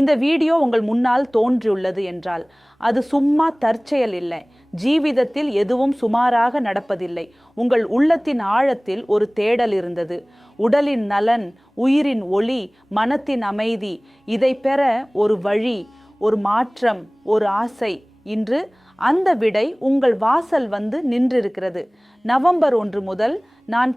இந்த வீடியோ உங்கள் முன்னால் தோன்றியுள்ளது என்றால் அது சும்மா தற்செயல் இல்லை. ஜீவிதத்தில் எதுவும் சுமாராக நடப்பதில்லை. உங்கள் உள்ளத்தின் ஆழத்தில் ஒரு தேடல் இருந்தது. உடலின் நலன் உயிரின் ஒளி மனத்தின் அமைதி இதை பெற ஒரு வழி ஒரு மாற்றம் ஒரு ஆசை. இன்று அந்த விடை உங்கள் வாசல் வந்து நின்றிருக்கிறது. நவம்பர் ஒன்று முதல் நான்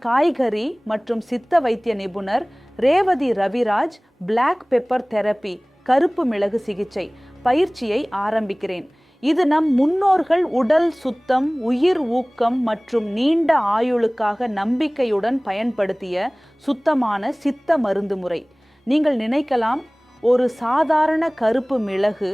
காய்கறி மற்றும் சித்த வைத்திய நிபுணர் Revathi Raviraj black pepper therapy கருப்பு மிளகு சிகிச்சை பயிற்சியை ஆரம்பிக்கிறேன். இது நம் முன்னோர்கள் உடல் சுத்தம் உயிர் ஊக்கம் மற்றும் நீண்ட ஆயுளுக்காக நம்பிக்கையுடன் பயன்படுத்திய சுத்தமான சித்த மருந்து முறை. நீங்கள் நினைக்கலாம் ஒரு சாதாரண கருப்பு மிளகு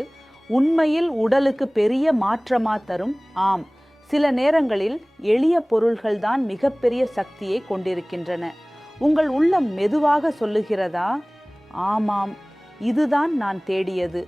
உண்மையில் உடலுக்கு பெரிய மாற்றமா தரும்? ஆம். சில நேரங்களில் எளிய பொருள்கள்தான் மிகப்பெரிய சக்தியை கொண்டிருக்கின்றன. உங்கள் உள்ளம் மெதுவாக சொல்லுகிறதா? ஆமாம். இதுதான் நான் தேடியது.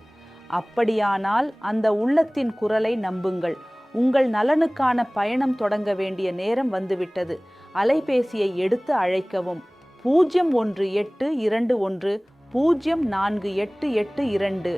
அப்படியானால் அந்த உள்ளத்தின் குரலை நம்புங்கள். உங்கள் நலனுக்கான பயணம் தொடங்க வேண்டிய நேரம் வந்துவிட்டது. அலைபேசியை எடுத்து அழைக்கவும். பூஜ்ஜியம் ஒன்று எட்டு இரண்டு ஒன்று பூஜ்ஜியம் நான்கு எட்டு எட்டு இரண்டு.